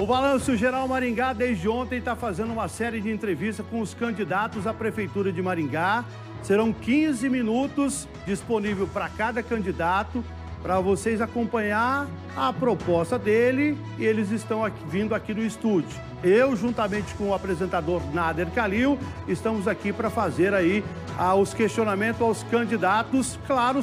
O Balanço Geral Maringá, desde ontem, está fazendo uma série de entrevistas com os candidatos à Prefeitura de Maringá. Serão 15 minutos disponível para cada candidato, para vocês acompanhar a proposta dele e eles estão aqui, vindo aqui no estúdio. Eu, juntamente com o apresentador Nader Kalil, estamos aqui para fazer aí ah, os questionamentos aos candidatos, claro,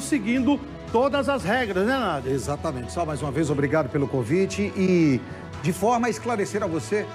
seguindo todas as regras, né, Nader? Exatamente. Só mais uma vez, obrigado pelo convite e de forma a esclarecer a você,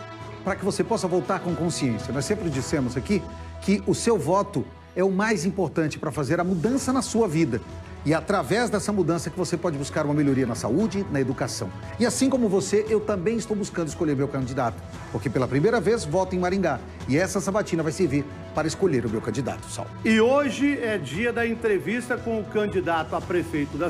para que você possa voltar com consciência. Nós sempre dissemos aqui que o seu voto é o mais importante para fazer a mudança na sua vida. E é através dessa mudança que você pode buscar uma melhoria na saúde, na educação. E assim como você, eu também estou buscando escolher meu candidato. Porque pela primeira vez voto em Maringá. E essa sabatina vai servir para escolher o meu candidato, Sal. E hoje é dia da entrevista com o candidato a prefeito da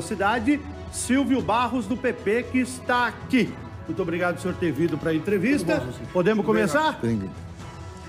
cidade, Silvio Barros, do PP, que está aqui. Muito obrigado senhor ter vindo para a entrevista. Bom, Podemos começar?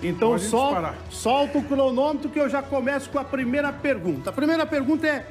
Então sol, solta o cronômetro que eu já começo com a primeira pergunta. A primeira pergunta é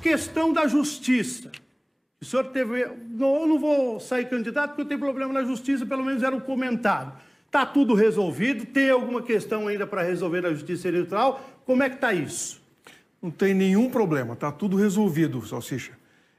questão da justiça. O senhor teve. Não, eu não vou sair candidato porque eu tenho problema na justiça, pelo menos era um comentário. Está tudo resolvido? Tem alguma questão ainda para resolver na justiça eleitoral? Como é que está isso? Não tem nenhum problema, está tudo resolvido, Salsicha.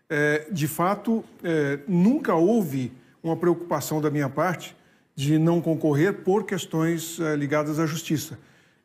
É, de fato, é, nunca houve uma preocupação da minha parte de não concorrer por questões é, ligadas à justiça.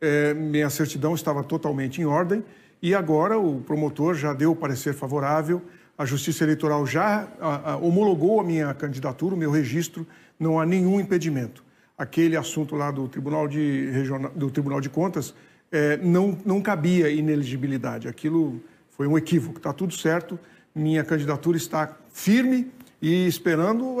É, minha certidão estava totalmente em ordem e agora o promotor já deu o parecer favorável, a Justiça Eleitoral já a, a, homologou a minha candidatura, o meu registro, não há nenhum impedimento. Aquele assunto lá do Tribunal de, Regional, do Tribunal de Contas é, não, não cabia ineligibilidade. Aquilo foi um equívoco, está tudo certo, minha candidatura está firme e esperando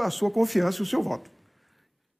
a sua confiança e o seu voto.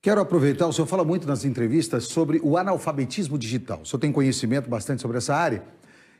Quero aproveitar, o senhor fala muito nas entrevistas sobre o analfabetismo digital. O senhor tem conhecimento bastante sobre essa área?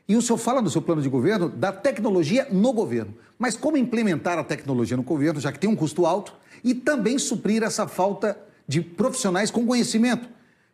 E o senhor fala no seu plano de governo da tecnologia no governo. Mas como implementar a tecnologia no governo, já que tem um custo alto, e também suprir essa falta de profissionais com conhecimento?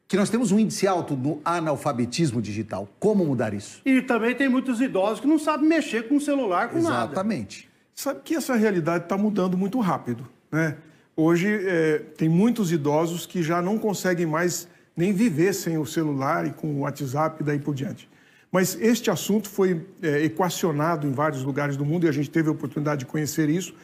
Que nós temos um índice alto no analfabetismo digital. Como mudar isso? E também tem muitos idosos que não sabem mexer com o celular, com Exatamente. nada. Exatamente. Sabe que essa realidade está mudando muito rápido, né? Hoje é, tem muitos idosos que já não conseguem mais nem viver sem o celular e com o WhatsApp e daí por diante. Mas este assunto foi é, equacionado em vários lugares do mundo e a gente teve a oportunidade de conhecer isso.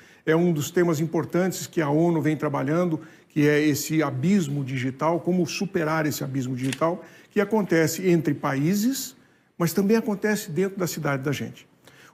É um dos temas importantes que a ONU vem trabalhando, que é esse abismo digital, como superar esse abismo digital, que acontece entre países, mas também acontece dentro da cidade da gente.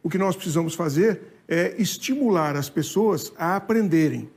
O que nós precisamos fazer é estimular as pessoas a aprenderem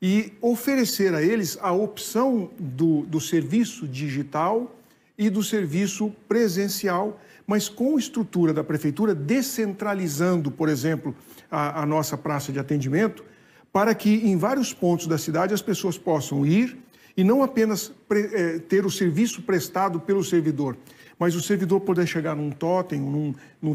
e oferecer a eles a opção do, do serviço digital e do serviço presencial mas com estrutura da prefeitura, descentralizando, por exemplo, a, a nossa praça de atendimento, para que em vários pontos da cidade as pessoas possam ir e não apenas pre, é, ter o serviço prestado pelo servidor, mas o servidor poder chegar num totem, num, num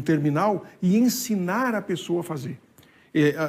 terminal e ensinar a pessoa a fazer.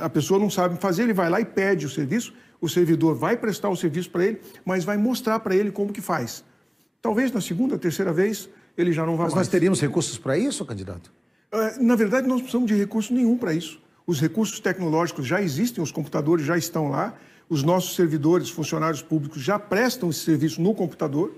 A pessoa não sabe fazer, ele vai lá e pede o serviço, o servidor vai prestar o serviço para ele, mas vai mostrar para ele como que faz. Talvez na segunda, terceira vez, ele já não vai Mas mais. nós teríamos recursos para isso, candidato? É, na verdade, nós não precisamos de recurso nenhum para isso. Os recursos tecnológicos já existem, os computadores já estão lá, os nossos servidores, funcionários públicos já prestam esse serviço no computador.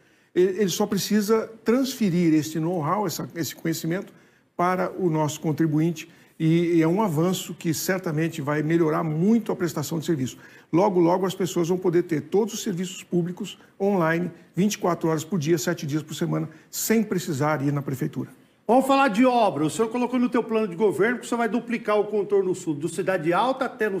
Ele só precisa transferir esse know-how, esse conhecimento, para o nosso contribuinte e é um avanço que certamente vai melhorar muito a prestação de serviço. Logo, logo as pessoas vão poder ter todos os serviços públicos online, 24 horas por dia, 7 dias por semana, sem precisar ir na prefeitura. Vamos falar de obra. O senhor colocou no teu plano de governo que o senhor vai duplicar o contorno sul, do Cidade Alta até no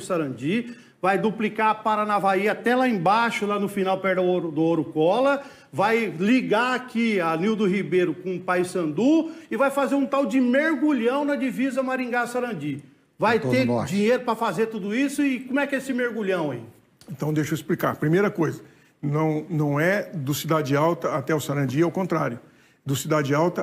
Sarandi, vai duplicar a Paranavaí até lá embaixo, lá no final, perto do Ouro, do Ouro Cola, vai ligar aqui a Nildo Ribeiro com o Paysandu e vai fazer um tal de mergulhão na divisa Maringá-Sarandi. Vai ter norte. dinheiro para fazer tudo isso e como é que é esse mergulhão aí? Então, deixa eu explicar. Primeira coisa, não, não é do Cidade Alta até o Sarandi, é o contrário. Do Cidade Alta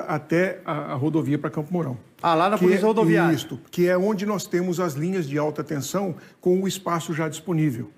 até a, a rodovia para Campo Mourão. Ah, lá na Polícia é, Rodoviária. Isto, que é onde nós temos as linhas de alta tensão com o espaço já disponível.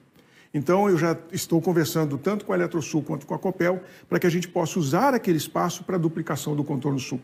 Então, eu já estou conversando tanto com a Eletrosul quanto com a Copel para que a gente possa usar aquele espaço para a duplicação do contorno sul.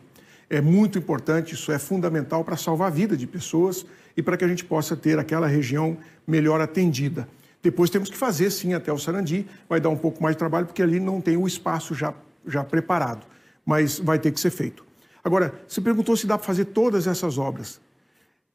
É muito importante, isso é fundamental para salvar a vida de pessoas e para que a gente possa ter aquela região melhor atendida. Depois temos que fazer, sim, até o Sarandi. Vai dar um pouco mais de trabalho, porque ali não tem o espaço já, já preparado. Mas vai ter que ser feito. Agora, você perguntou se dá para fazer todas essas obras.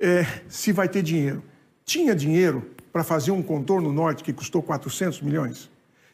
É, se vai ter dinheiro. Tinha dinheiro para fazer um contorno norte que custou 400 milhões?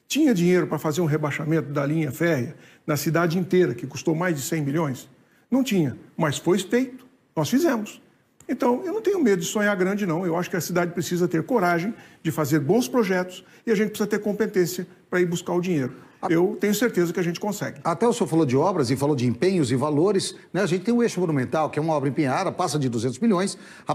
Tinha dinheiro para fazer um rebaixamento da linha férrea na cidade inteira, que custou mais de 100 milhões? Não tinha, mas foi feito. Nós fizemos. Então, eu não tenho medo de sonhar grande, não. Eu acho que a cidade precisa ter coragem de fazer bons projetos e a gente precisa ter competência para ir buscar o dinheiro. Eu tenho certeza que a gente consegue. Até o senhor falou de obras e falou de empenhos e valores. Né? A gente tem o Eixo Monumental, que é uma obra empenhada, passa de 200 milhões. A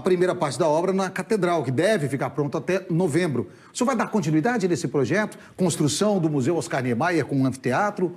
primeira parte da obra na Catedral, que deve ficar pronta até novembro. O senhor vai dar continuidade nesse projeto? Construção do Museu Oscar Niemeyer com um anfiteatro?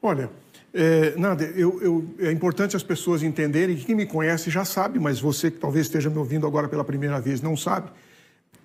Olha, é, nada, eu, eu, é importante as pessoas entenderem, quem me conhece já sabe, mas você que talvez esteja me ouvindo agora pela primeira vez não sabe,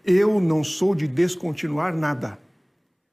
eu não sou de descontinuar nada.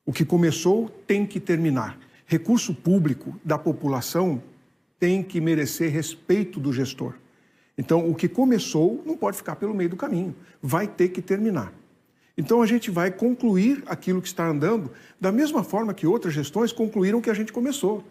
O que começou tem que terminar. Recurso público da população tem que merecer respeito do gestor. Então, o que começou não pode ficar pelo meio do caminho, vai ter que terminar. Então, a gente vai concluir aquilo que está andando da mesma forma que outras gestões concluíram o que a gente começou.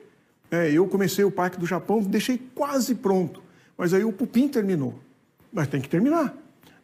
É, eu comecei o Parque do Japão, deixei quase pronto, mas aí o Pupim terminou. Mas tem que terminar.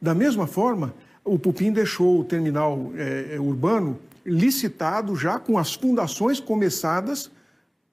Da mesma forma, o Pupim deixou o terminal é, é, urbano licitado já com as fundações começadas,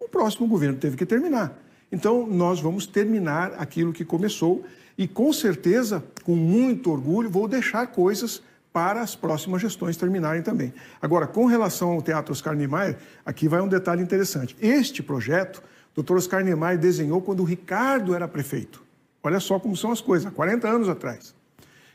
o próximo governo teve que terminar. Então, nós vamos terminar aquilo que começou e, com certeza, com muito orgulho, vou deixar coisas para as próximas gestões terminarem também. Agora, com relação ao Teatro Oscar Niemeyer, aqui vai um detalhe interessante. Este projeto, o Dr. Oscar Niemeyer desenhou quando o Ricardo era prefeito. Olha só como são as coisas, há 40 anos atrás.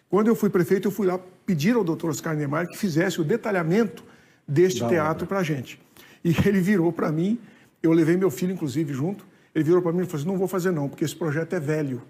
Quando eu fui prefeito, eu fui lá pedir ao Dr. Oscar Niemeyer que fizesse o detalhamento deste da teatro para a gente. E ele virou para mim, eu levei meu filho, inclusive, junto, ele virou para mim e falou assim, não vou fazer não, porque esse projeto é velho.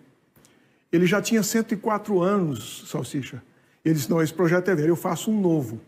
Ele já tinha 104 anos, Salsicha. Ele disse: não, esse projeto é velho, eu faço um novo.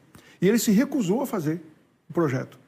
E ele se recusou a fazer o projeto.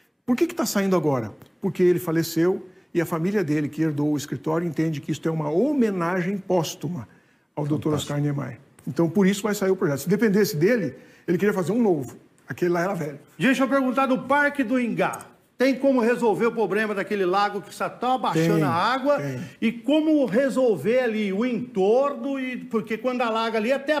Por que está saindo agora? Porque ele faleceu e a família dele, que herdou o escritório, entende que isso é uma homenagem póstuma ao Fantástico. Dr. Oscar Niemeyer. Então, por isso vai sair o projeto. Se dependesse dele, ele queria fazer um novo. Aquele lá era velho. Deixa eu perguntar do Parque do Ingá. Tem como resolver o problema daquele lago que está tão abaixando tem, a água? Tem. E como resolver ali o entorno? E, porque quando alaga ali, até a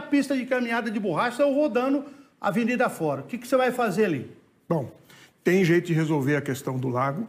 pista de caminhada de borracha estão rodando a avenida fora. O que, que você vai fazer ali? Bom, tem jeito de resolver a questão do lago.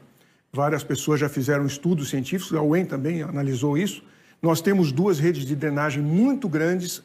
Várias pessoas já fizeram estudos científicos, a UEM também analisou isso. Nós temos duas redes de drenagem muito grandes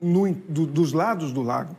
no, do, dos lados do lago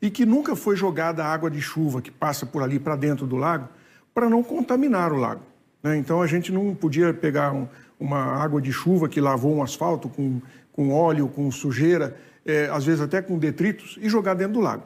e que nunca foi jogada água de chuva que passa por ali para dentro do lago para não contaminar o lago. Né? Então a gente não podia pegar um, uma água de chuva que lavou um asfalto com, com óleo, com sujeira, é, às vezes até com detritos, e jogar dentro do lago.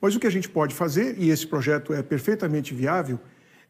Mas o que a gente pode fazer, e esse projeto é perfeitamente viável,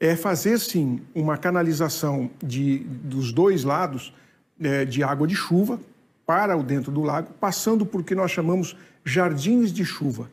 é fazer sim uma canalização de, dos dois lados é, de água de chuva para o dentro do lago, passando por que nós chamamos jardins de chuva.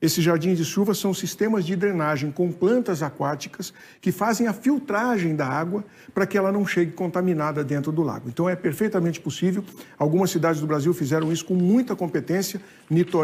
Esses jardins de chuva são sistemas de drenagem com plantas aquáticas que fazem a filtragem da água para que ela não chegue contaminada dentro do lago. Então é perfeitamente possível. Algumas cidades do Brasil fizeram isso com muita competência.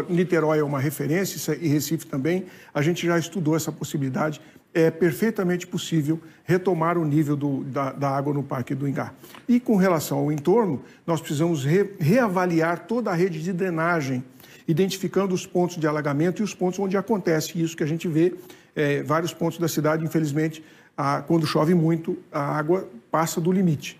Niterói é uma referência e Recife também. A gente já estudou essa possibilidade. É perfeitamente possível retomar o nível do, da, da, água no Parque do Ingá. E com relação ao entorno, nós precisamos re, reavaliar toda a rede de drenagem identificando os pontos de alagamento e os pontos onde acontece isso que a gente vê, é, vários pontos da cidade, infelizmente, a, quando chove muito, a água passa do limite.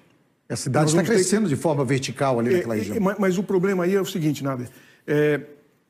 A cidade está crescendo ter... de forma vertical ali é, naquela região. É, mas, mas, o problema aí é o seguinte, Nader, é,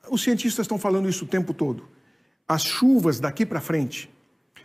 os cientistas estão falando isso o tempo todo. As chuvas daqui para frente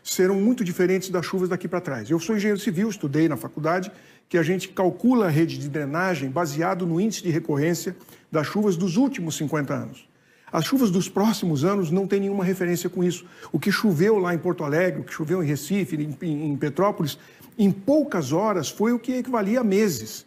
serão muito diferentes das chuvas daqui para trás. Eu sou engenheiro civil, estudei na faculdade, que a gente calcula a rede de drenagem baseado no índice de recorrência das chuvas dos últimos 50 anos. As chuvas dos próximos anos não têm nenhuma referência com isso. O que choveu lá em Porto Alegre, o que choveu em Recife, em, em Petrópolis, em poucas horas foi o que equivalia a meses.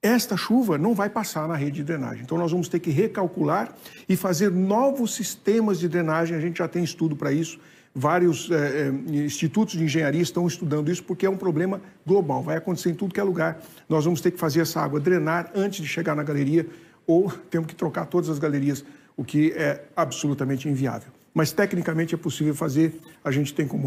Esta chuva não vai passar na rede de drenagem. Então, nós vamos ter que recalcular e fazer novos sistemas de drenagem. A gente já tem estudo para isso. Vários é, institutos de engenharia estão estudando isso porque é um problema global. Vai acontecer em tudo que é lugar. Nós vamos ter que fazer essa água drenar antes de chegar na galeria ou temos que trocar todas as galerias, o que é absolutamente inviável. mas tecnicamente é possível fazer, a gente tem como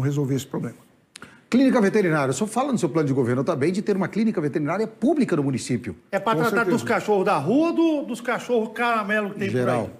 resolver esse problema. Clínica veterinária. O senhor fala no seu plano de governo também de ter uma clínica veterinária pública no município. É para tratar certeza. dos cachorros da rua ou do, dos cachorros caramelo que tem Geral. por aí?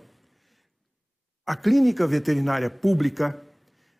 A clínica veterinária pública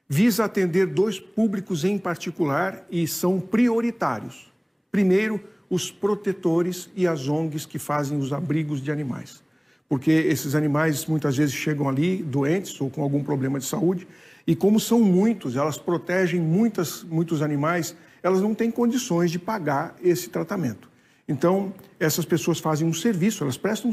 visa atender dois públicos em particular e são prioritários. Primeiro, os protetores e as ONGs que fazem os abrigos de animais. Porque esses animais muitas vezes chegam ali doentes ou com algum problema de saúde, e como são muitos, elas protegem muitas, muitos animais, elas não têm condições de pagar esse tratamento. Então, essas pessoas fazem um serviço, elas prestam um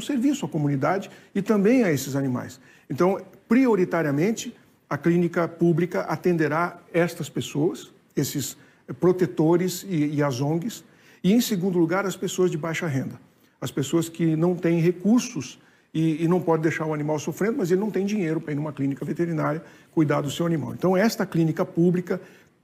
serviço à comunidade e também a esses animais. Então, prioritariamente, a clínica pública atenderá estas pessoas, esses protetores e, e as ONGs, e, em segundo lugar, as pessoas de baixa renda, as pessoas que não têm recursos e, e não podem deixar o animal sofrendo, mas ele não tem dinheiro para ir numa clínica veterinária cuidar do seu animal. Então, esta clínica pública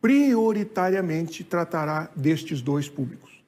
prioritariamente tratará destes dois públicos.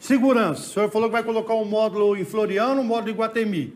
Segurança. O senhor falou que vai colocar um módulo em Floriano, um módulo em Guatemi.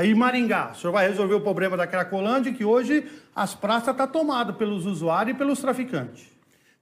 Aí Maringá, o senhor vai resolver o problema da Cracolândia, que hoje as praças estão tá tomadas pelos usuários e pelos traficantes.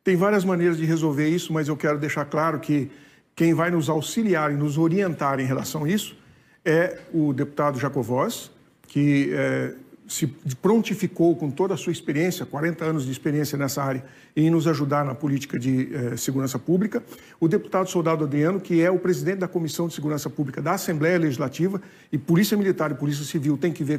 Tem várias maneiras de resolver isso, mas eu quero deixar claro que quem vai nos auxiliar e nos orientar em relação a isso é o deputado Jacovós, que é, se prontificou com toda a sua experiência, 40 anos de experiência nessa área, em nos ajudar na política de eh, segurança pública. O deputado Soldado Adriano, que é o presidente da Comissão de Segurança Pública da Assembleia Legislativa, e Polícia Militar e Polícia Civil tem que ver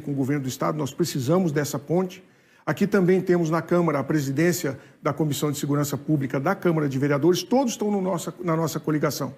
com o governo do Estado, nós precisamos dessa ponte. Aqui também temos na Câmara a presidência da Comissão de Segurança Pública da Câmara de Vereadores, todos estão no nossa, na nossa coligação.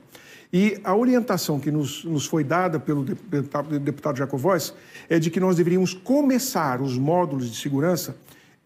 E a orientação que nos, nos foi dada pelo deputado, deputado Jacovós é de que nós deveríamos começar os módulos de segurança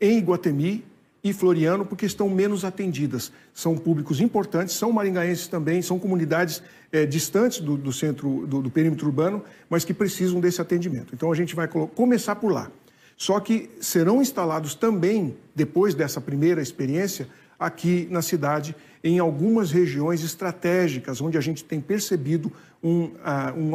em Iguatemi e Floriano, porque estão menos atendidas. São públicos importantes, são maringaenses também, são comunidades é, distantes do, do centro, do, do, perímetro urbano, mas que precisam desse atendimento. Então a gente vai começar por lá. Só que serão instalados também, depois dessa primeira experiência, aqui na cidade, em algumas regiões estratégicas, onde a gente tem percebido um, uh, um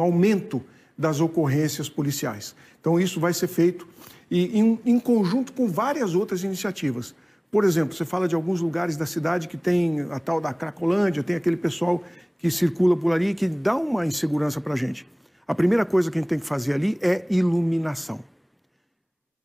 aumento das ocorrências policiais. Então, isso vai ser feito e, em, em, conjunto com várias outras iniciativas. Por exemplo, você fala de alguns lugares da cidade que tem a tal da Cracolândia, tem aquele pessoal que circula por ali que dá uma insegurança para a gente. A primeira coisa que a gente tem que fazer ali é iluminação.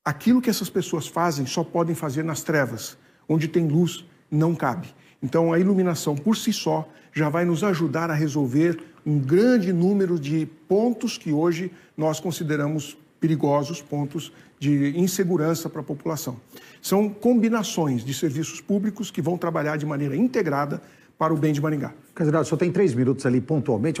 Aquilo que essas pessoas fazem só podem fazer nas trevas, onde tem luz, não cabe. Então, a iluminação por si só já vai nos ajudar a resolver um grande número de pontos que hoje nós consideramos perigosos, pontos de insegurança para a população. São combinações de serviços públicos que vão trabalhar de maneira integrada para o bem de Maringá. Candidato, só tem três minutos ali pontualmente.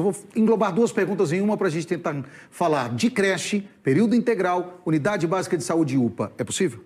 Eu vou englobar duas perguntas em uma para a gente tentar falar de creche, período integral, unidade básica de saúde e UPA. É possível?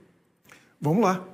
Vamos lá.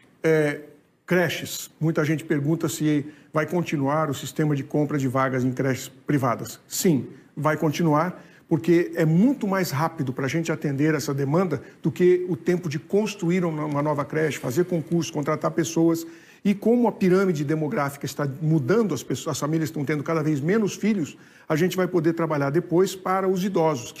É, Creches. Muita gente pergunta se vai continuar o sistema de compra de vagas em creches privadas. Sim, vai continuar, porque é muito mais rápido para a gente atender essa demanda do que o tempo de construir uma nova creche, fazer concurso, contratar pessoas. E como a pirâmide demográfica está mudando, as, pessoas, as famílias estão tendo cada vez menos filhos, a gente vai poder trabalhar depois para os idosos, que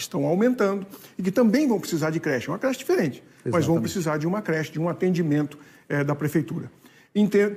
estão aumentando e que também vão precisar de creche. É uma creche diferente, Exatamente. mas vão precisar de uma creche, de um atendimento é, da prefeitura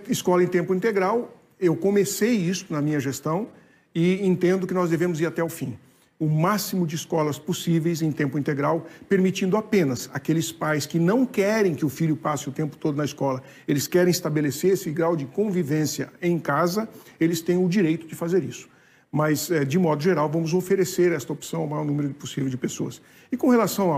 escola em tempo integral, eu comecei isso na minha gestão e entendo que nós devemos ir até o fim. O máximo de escolas possíveis em tempo integral, permitindo apenas aqueles pais que não querem que o filho passe o tempo todo na escola, eles querem estabelecer esse grau de convivência em casa, eles têm o direito de fazer isso. Mas, eh, de modo geral, vamos oferecer esta opção ao maior número possível de pessoas. E com relação à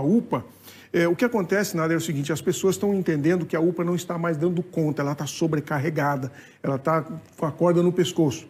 UPA, é, o que acontece, Nada, é o seguinte: as pessoas estão entendendo que a UPA não está mais dando conta, ela está sobrecarregada, ela está com a corda no pescoço.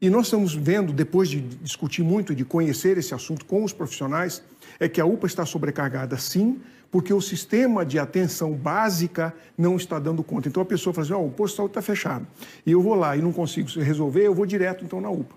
E nós estamos vendo, depois de discutir muito e de conhecer esse assunto com os profissionais, é que a UPA está sobrecarregada sim, porque o sistema de atenção básica não está dando conta. Então a pessoa fala assim: oh, o posto de saúde está fechado, e eu vou lá e não consigo resolver, eu vou direto então na UPA.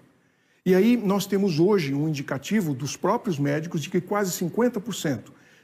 E aí nós temos hoje um indicativo dos próprios médicos de que quase 50%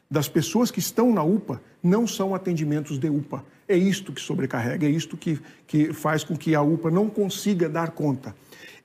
das pessoas que estão na UPA não são atendimentos de UPA. É isto que sobrecarrega, é isto que, que faz com que a UPA não consiga dar conta.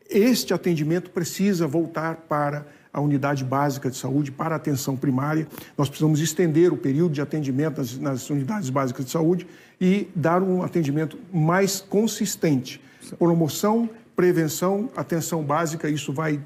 Este atendimento precisa voltar para a unidade básica de saúde para a atenção primária. Nós precisamos estender o período de atendimento nas, nas unidades básicas de saúde e dar um atendimento mais consistente. Promoção, prevenção, atenção básica, isso vai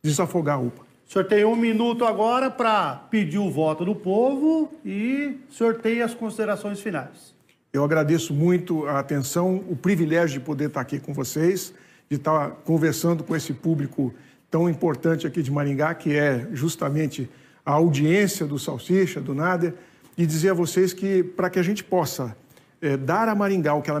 desafogar a UPA. O senhor tem um minuto agora para pedir o voto do povo e o senhor tem as considerações finais. Eu agradeço muito a atenção, o privilégio de poder estar aqui com vocês, de estar conversando com esse público tão importante aqui de Maringá, que é justamente a audiência do Salsicha, do Nader, e dizer a vocês que para que a gente possa é, dar a Maringá o que ela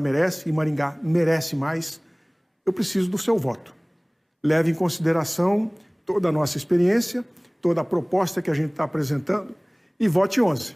merece, e Maringá merece mais, eu preciso do seu voto. Leve em consideração toda a nossa experiência, toda a proposta que a gente está apresentando, e vote 11.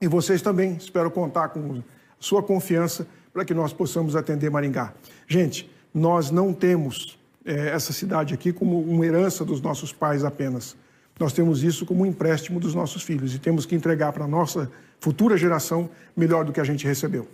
E vocês também, espero contar com sua confiança para que nós possamos atender Maringá. Gente, nós não temos é, essa cidade aqui como uma herança dos nossos pais apenas. Nós temos isso como um empréstimo dos nossos filhos e temos que entregar para a nossa futura geração melhor do que a gente recebeu.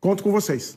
Conto com vocês.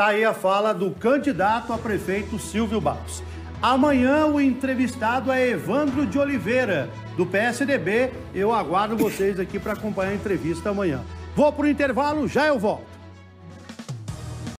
Está aí a fala do candidato a prefeito Silvio Barros. Amanhã o entrevistado é Evandro de Oliveira, do PSDB. Eu aguardo vocês aqui para acompanhar a entrevista amanhã. Vou para o intervalo, já eu volto.